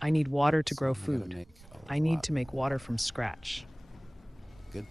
I need water to grow food. I need to make water from scratch.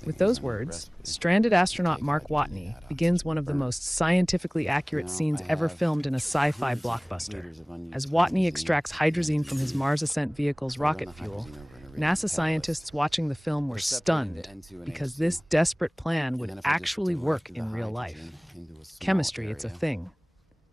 With those words, stranded astronaut Mark Watney begins one of the most scientifically accurate scenes ever filmed in a sci fi blockbuster. liters of unused As Watney extracts hydrazine from his Mars ascent vehicle's rocket fuel, hydrogen over an iridium NASA scientists watching the film were stunned the N2 and because this desperate plan would then if I just actually work in real life. hydrogen into a small Chemistry, it's a thing.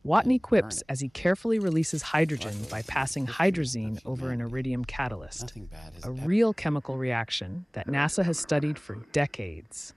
Watney quips as he carefully releases hydrogen by passing 50 years of hydrazine over an iridium catalyst, Nothing bad has a real chemical reaction that NASA has studied for decades.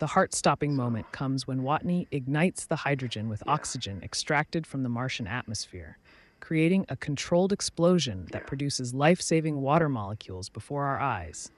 The heart stopping moment comes when Watney ignites the hydrogen with oxygen extracted from the Martian atmosphere, creating a controlled explosion that produces life saving water molecules before our eyes.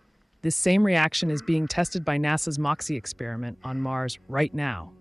This same reaction is being tested by NASA's MOXIE experiment on Mars right now,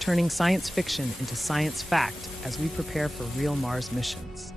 turning science fiction into science fact as we prepare for real Mars missions.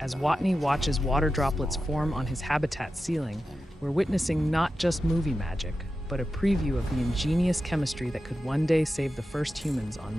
As Watney watches water droplets form on his habitat ceiling, we're witnessing not just movie magic, but a preview of the ingenious chemistry that could one day save the first humans on